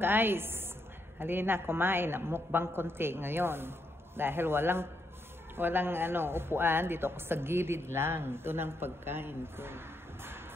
guys, halina kumain. Mukbang konti ngayon. Dahil walang walang ano, upuan. Dito ako sa gilid lang. Ito ng pagkain ko.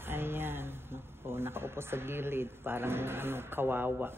Ayan. Naku, nakaupo sa gilid. Parang ano, kawawa.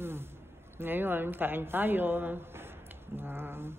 Hmm. Ngayon, kain tayo. ng um,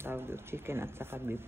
tawag doon, chicken at saka beef.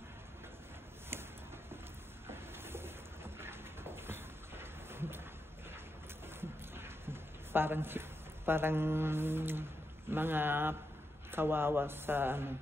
Parang parang mga kawawa sa ano,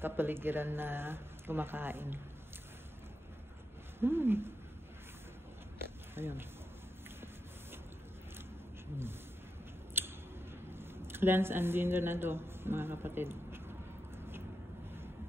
kapaligiran na kumakain. Hmm. Ayun. Hmm. Lunch and dinner na to, mga kapatid.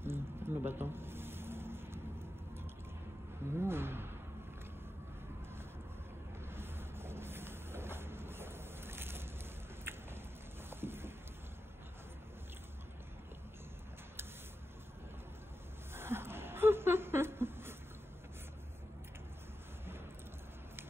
Hmm. Ano ba to? Hmm.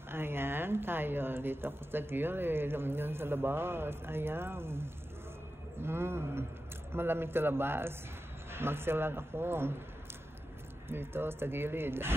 Ayan, tayo. Dito ako sa gilid. Yun sa labas. Ayan. Mm. Malamig sa labas. Magsilag ako. Dito sa gilid.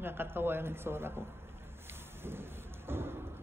Nakakatawa yung isura ko.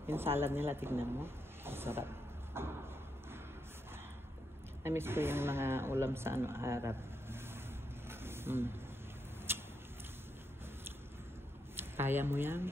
Yung salad nila, tignan mo. Ang sarap. Namiss ko yung mga ulam sa ano, Arab. Mm. Kaya mo yan.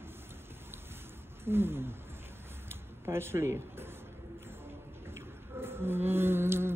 Mm. Parsley. Mm.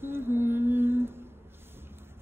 Mm-hmm.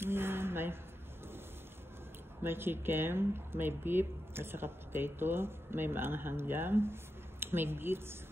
Ayan, may may chicken, may beef, at saka potato, may maanghang jam, may beets.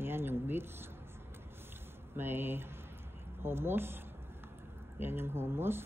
Ayan yung beets. May hummus. Yan yung hummus.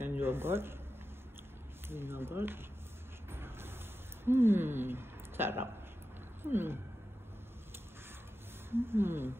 Yan yogurt. Yung yogurt. Hmm. Sarap. Hmm. Hmm.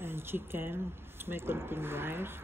And chicken. May konting rice.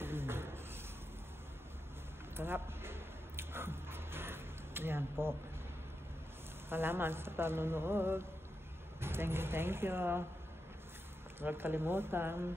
Hmm. Sarap. Ayan po. Salamat sa panonood. Thank you, thank you. Huwag kalimutan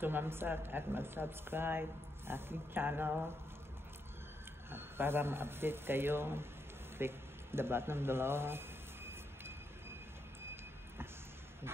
tumamsak at mag-subscribe aking channel at para ma-update kayo click the button below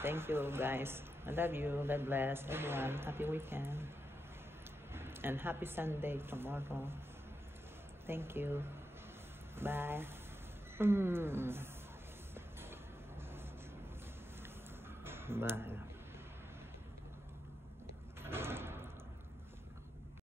thank you guys I love you. God bless everyone. Happy weekend. And happy Sunday tomorrow. Thank you. Bye. Mm. bye